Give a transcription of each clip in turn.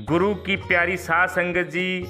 ਗੁਰੂ ਕੀ ਪਿਆਰੀ ਸਾਧ ਸੰਗਤ ਜੀ,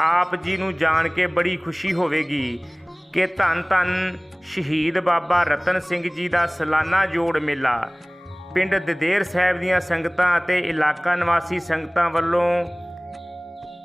ਆਪ ਜੀ ਨੂੰ ਜਾਣ ਕੇ ਬੜੀ ਖੁਸ਼ੀ ਹੋਵੇਗੀ ਕਿ ਧੰਨ ਧੰਨ ਸ਼ਹੀਦ ਬਾਬਾ ਰਤਨ ਸਿੰਘ ਜੀ ਦਾ ਸਾਲਾਨਾ ਜੋੜ ਮੇਲਾ। ਪਿੰਡ ਦਦੇਰ ਸਾਹਿਬ ਦੀਆਂ ਸੰਗਤਾਂ ਅਤੇ ਇਲਾਕਾ ਨਿਵਾਸੀ ਸੰਗਤਾਂ ਵੱਲੋਂ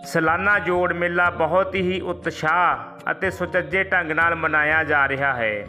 ਸਾਲਾਨਾ ਜੋੜ ਮੇਲਾ ਬਹੁਤ ਹੀ ਉਤਸ਼ਾਹ ਅਤੇ ਸੁਚੱਜੇ ਢੰਗ ਨਾਲ ਮਨਾਇਆ ਜਾ ਰਿਹਾ ਹੈ।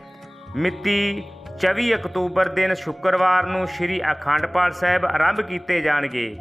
ਮਿਤੀ 24 ਅਕਤੂਬਰ ਦਿਨ ਸ਼ੁੱਕਰਵਾਰ ਨੂੰ ਸ੍ਰੀ ਅਖੰਡ ਪਾਠ ਸਾਹਿਬ ਆਰੰਭ ਕੀਤੇ ਜਾਣਗੇ।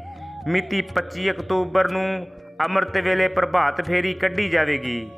ਮਿਤੀ 25 ਅਕਤੂਬਰ ਨੂੰ ਅੰਮ੍ਰਿਤ ਵੇਲੇ ਪ੍ਰਭਾਤ ਫੇਰੀ ਕੱਢੀ ਜਾਵੇਗੀ।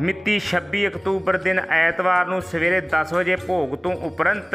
ਮਿਤੀ 26 ਅਕਤੂਬਰ ਦਿਨ ਐਤਵਾਰ ਨੂੰ ਸਵੇਰੇ 10 ਵਜੇ ਭੋਗ ਤੋਂ ਉਪਰੰਤ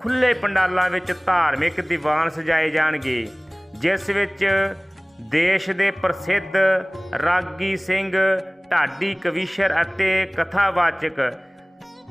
ਖੁੱਲੇ ਪੰਡਾਲਾਂ ਵਿੱਚ ਧਾਰਮਿਕ ਦੀਵਾਨ ਸਜਾਏ ਜਾਣਗੇ, ਜਿਸ ਵਿੱਚ ਦੇਸ਼ ਦੇ ਪ੍ਰਸਿੱਧ ਰਾਗੀ ਸਿੰਘ, ਢਾਡੀ ਕਵੀਸ਼ਰ ਅਤੇ ਕਥਾਵਾਚਕ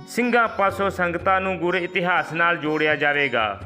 ਸਿੰਘਾਂ ਪਾਸੋਂ ਸੰਗਤਾਂ ਨੂੰ ਗੁਰ ਇਤਿਹਾਸ ਨਾਲ ਜੋੜਿਆ ਜਾਵੇਗਾ।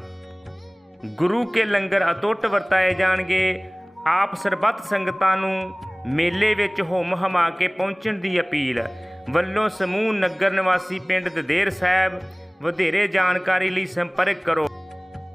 ਗੁਰੂ ਕੇ ਲੰਗਰ ਅਟੁੱਟ ਵਰਤਾਏ ਜਾਣਗੇ। ਆਪ ਸਰਬੱਤ ਸੰਗਤਾਂ ਨੂੰ ਮੇਲੇ ਵਿੱਚ ਹੁਮ ਹਮਾ ਕੇ ਪਹੁੰਚਣ ਦੀ ਅਪੀਲ। ਵੱਲੋਂ ਸਮੂਹ ਨਗਰ ਨਿਵਾਸੀ ਪਿੰਡ ਦਦੇਰ ਸਾਹਿਬ ਵਧੇਰੇ ਜਾਣਕਾਰੀ ਲਈ ਸੰਪਰਕ ਕਰੋ।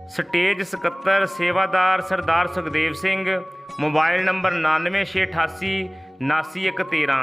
ਸਟੇਜ ਸਕੱਤਰ ਸੇਵਾਦਾਰ ਸਰਦਾਰ ਸੁਖਦੇਵ ਸਿੰਘ, ਮੋਬਾਈਲ ਨੰਬਰ 99688 99113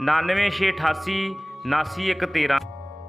99688 99113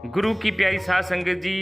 ਗੁਰੂ ਕੀ ਪਿਆਰੀ ਸਾਧ ਸੰਗਤ ਜੀ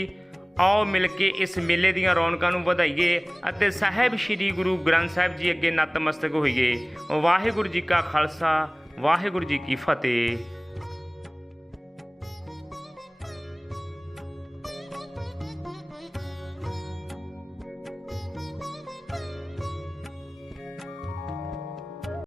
ਆਓ ਮਿਲ ਕੇ ਇਸ ਮੇਲੇ ਦੀਆਂ ਰੌਣਕਾਂ ਨੂੰ ਵਧਾਈਏ ਅਤੇ ਸਾਹਿਬ ਸ੍ਰੀ ਗੁਰੂ ਗ੍ਰੰਥ ਸਾਹਿਬ ਜੀ ਅੱਗੇ ਨਤਮਸਤਕ ਹੋਈਏ। ਵਾਹਿਗੁਰੂ ਜੀ ਕਾ ਖਾਲਸਾ, ਵਾਹਿਗੁਰੂ ਜੀ ਕੀ ਫਤਿਹ।